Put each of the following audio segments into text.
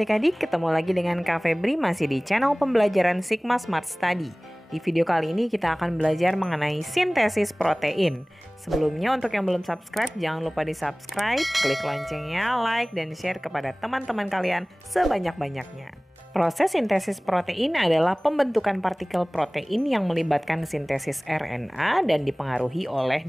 adik-adik, ketemu lagi dengan Kak Febri masih di channel pembelajaran Sigma Smart Study. Di video kali ini kita akan belajar mengenai sintesis protein. Sebelumnya untuk yang belum subscribe, jangan lupa di subscribe, klik loncengnya, like, dan share kepada teman-teman kalian sebanyak-banyaknya. Proses sintesis protein adalah pembentukan partikel protein yang melibatkan sintesis RNA dan dipengaruhi oleh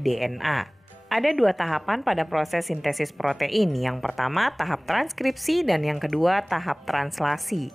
DNA. Ada dua tahapan pada proses sintesis protein. Yang pertama, tahap transkripsi dan yang kedua, tahap translasi.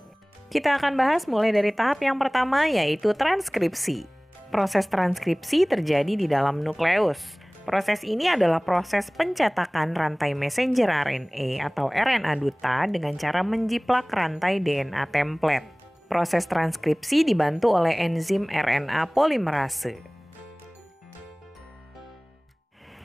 Kita akan bahas mulai dari tahap yang pertama, yaitu transkripsi. Proses transkripsi terjadi di dalam nukleus. Proses ini adalah proses pencetakan rantai messenger RNA atau RNA duta dengan cara menjiplak rantai DNA template. Proses transkripsi dibantu oleh enzim RNA polimerase.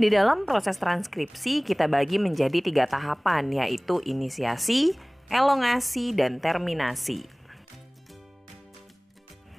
Di dalam proses transkripsi, kita bagi menjadi tiga tahapan, yaitu inisiasi, elongasi, dan terminasi.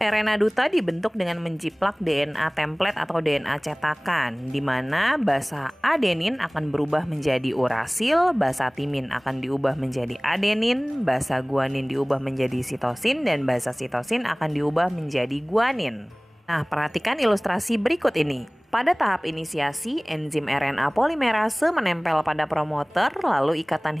RNA duta dibentuk dengan menjiplak DNA template atau DNA cetakan, di mana basa adenin akan berubah menjadi urasil, basa timin akan diubah menjadi adenin, basa guanin diubah menjadi sitosin, dan basa sitosin akan diubah menjadi guanin. Nah, perhatikan ilustrasi berikut ini. Pada tahap inisiasi, enzim RNA polimerase menempel pada promoter, lalu ikatan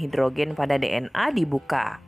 hidrogen pada DNA dibuka.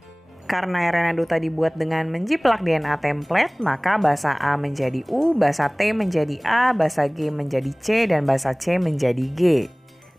Karena RNA duta dibuat dengan menjiplak DNA template, maka basa A menjadi U, basa T menjadi A, basa G menjadi C, dan basa C menjadi G.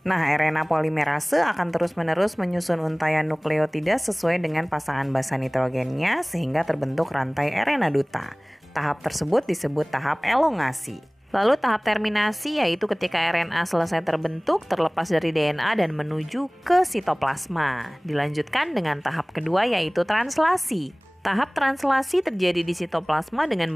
Nah, RNA polimerase akan terus-menerus menyusun untayan nukleotida sesuai dengan pasangan basa nitrogennya sehingga terbentuk rantai RNA duta. Tahap tersebut disebut tahap elongasi. Lalu tahap terminasi yaitu ketika RNA selesai terbentuk terlepas dari DNA dan menuju ke sitoplasma. Dilanjutkan dengan tahap kedua yaitu translasi. Tahap translasi terjadi di sitoplasma dengan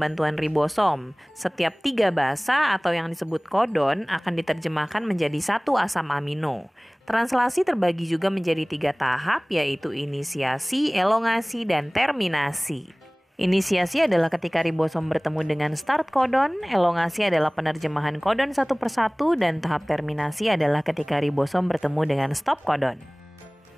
bantuan ribosom. Setiap tiga basa atau yang disebut kodon akan diterjemahkan menjadi satu asam amino. Translasi terbagi juga menjadi tiga tahap yaitu inisiasi, elongasi, dan terminasi. Inisiasi adalah ketika ribosom bertemu dengan start kodon, elongasi adalah penerjemahan kodon satu persatu, dan tahap terminasi adalah ketika ribosom bertemu dengan stop kodon.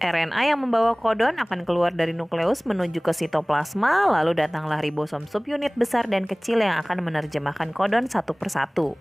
RNA yang membawa kodon akan keluar dari nukleus menuju ke sitoplasma, lalu datanglah ribosom subunit besar dan kecil yang akan menerjemahkan kodon satu persatu.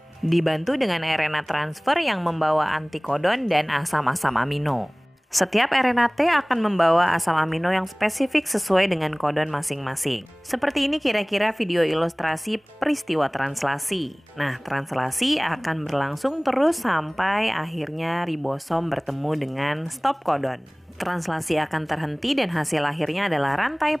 Dibantu dengan RNA transfer yang membawa antikodon dan asam-asam amino. Setiap RNA T akan membawa asam amino yang spesifik sesuai dengan kodon masing-masing. Seperti ini kira-kira video ilustrasi peristiwa translasi. Nah, translasi akan berlangsung terus sampai akhirnya ribosom bertemu dengan stop kodon. Translasi akan terhenti dan hasil akhirnya adalah rantai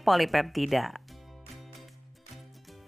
polipeptida.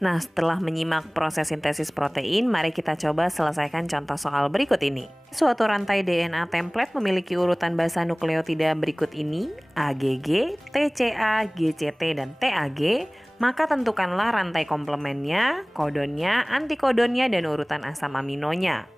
Nah, setelah menyimak proses sintesis protein, mari kita coba selesaikan contoh soal berikut ini. Suatu rantai DNA template memiliki urutan basa nukleotida berikut ini, AGG, TCA, GCT, dan TAG, maka tentukanlah rantai komplemennya, kodonnya, antikodonnya, dan urutan asam aminonya.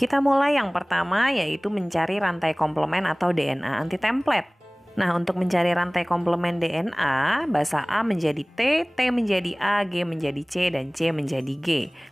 Kita mulai yang pertama yaitu mencari rantai komplement atau DNA anti-template. Nah, untuk mencari rantai komplement DNA, bahasa A menjadi T, T menjadi A, G menjadi C, dan C menjadi G.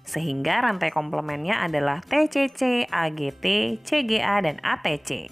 Sehingga rantai komplementnya adalah TCC, AGT, CGA, dan ATC.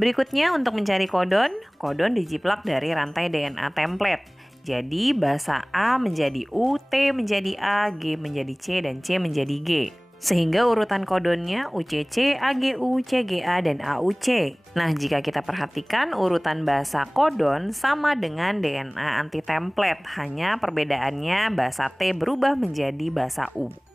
Berikutnya untuk mencari kodon, kodon dijiplak dari rantai DNA template. Jadi bahasa A menjadi U, T menjadi A, G menjadi C, dan C menjadi G. Sehingga urutan kodonnya UCC, AGU, CGA, dan AUC. Nah, jika kita perhatikan urutan bahasa kodon sama dengan DNA anti-template, hanya perbedaannya bahasa T berubah menjadi bahasa U.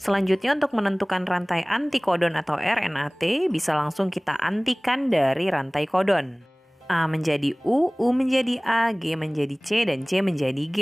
Selanjutnya untuk menentukan rantai antikodon atau RNAT bisa langsung kita antikan dari rantai kodon. A menjadi U, U menjadi A, G menjadi C, dan C menjadi G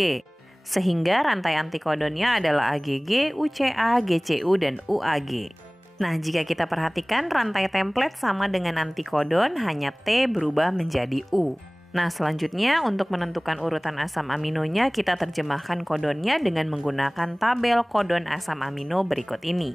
sehingga rantai antikodonnya adalah AGG, UCA, GCU, dan UAG. Nah, jika kita perhatikan rantai template sama dengan antikodon, hanya T berubah menjadi U. Nah, selanjutnya untuk menentukan urutan asam aminonya, kita terjemahkan kodonnya dengan menggunakan tabel kodon asam amino berikut ini.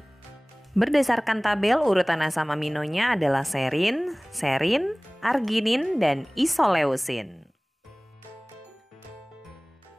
Berdasarkan tabel, urutan asam aminonya adalah serin, serin, arginin, dan isoleusin.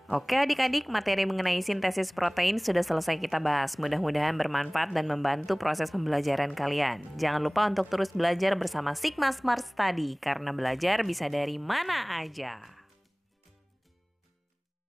Oke adik-adik, materi mengenai sintesis protein sudah selesai kita bahas. Mudah-mudahan bermanfaat dan membantu proses pembelajaran kalian. Jangan lupa untuk terus belajar bersama Sigma Smart Study, karena belajar bisa dari mana aja.